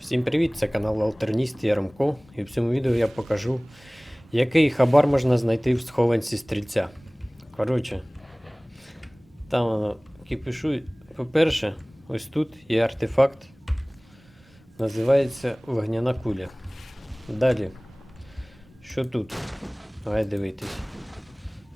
Всім привіт! Це канал Алтерніст Яромко. І в цьому відео я покажу, який хабар можна знайти в схованці стрільця. Коротше, там воно кипішує. По-перше, ось тут є артефакт. Називається вогняна куля. Далі. Що тут? Давай дивитись.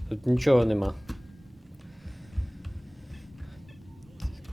Тут нічого нема.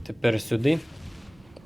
Тепер сюди.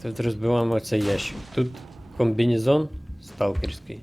Тут розбиваємо цей ящик. Тут комбінезон сталкерський.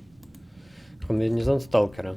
Комбінезон сталкера.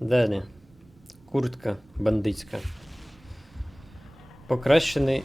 Далі. Куртка бандитська. Покращений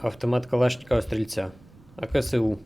автомат Калашникова стрільця. АКСУ.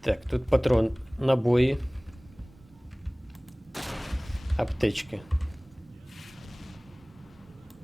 Так, тут патрон набої. Аптечки.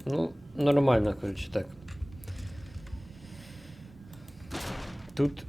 Ну, нормально, коротше, так. Тут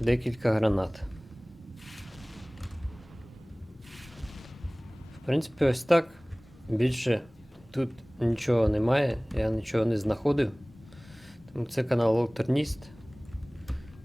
декілька гранат. В принципі, ось так. Більше тут нічого немає, я нічого не знаходив. Тому це канал Алтерніст.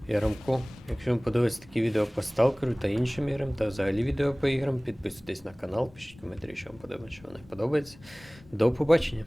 Я Ромко. Якщо вам подобаються такі відео по сталкеру та іншим іграм, та взагалі відео по іграм, підписуйтесь на канал, пишіть коментарі, що вам подобається, що вам не подобається. До побачення!